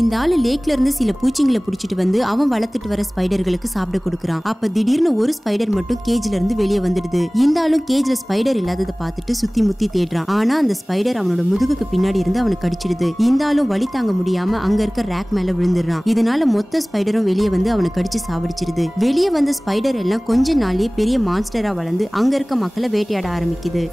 இந்த ஆளு லேக்ல இருந்து சில பூச்சிங்களை பிடிச்சிட்டு வந்து அவன் வளர்த்துட்டு வர ஸ்பைடர்களுக்கு சாப்பிட கொடுக்குறான். அப்ப திடீர்னு ஒரு ஸ்பைடர் மட்டும் கேஜ்ல இருந்து வெளியே வந்துடுது. இந்த ஆளும் கேஜ்ல ஸ்பைடர் இல்லாததை பார்த்துட்டு சுத்தி முத்தி தேடுறான். ஆனா அந்த ஸ்பைடர் அவனோட முதுகுக்கு பின்னாடி இருந்து அவனை கடிச்சிடுது. இந்த ஆளும் வழி தாங்க முடியாம அங்க இருக்க ரேக் மேல விழுந்துடுறான். இதனால மொத்த ஸ்பைடரும் வெளியே வந்து அவனை கடிச்சு சாவடிச்சிருது. வெளியே வந்த ஸ்பைடர் எல்லாம் கொஞ்ச நாளே பெரிய மான்ஸ்டரா வளர்ந்து அங்க இருக்க மக்களை வேட்டையாட ஆரம்பிக்குது.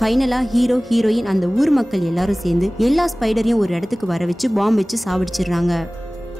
ஃபைனலா ஹீரோ ஹீரோயின் அந்த ஊர் மக்கள் எல்லாரும் சேர்ந்து எல்லா ஸ்பைடரையும் ஒரு இடத்துக்கு வர வச்சு பாம்பு வச்சு சாவடிச்சிடுறாங்க.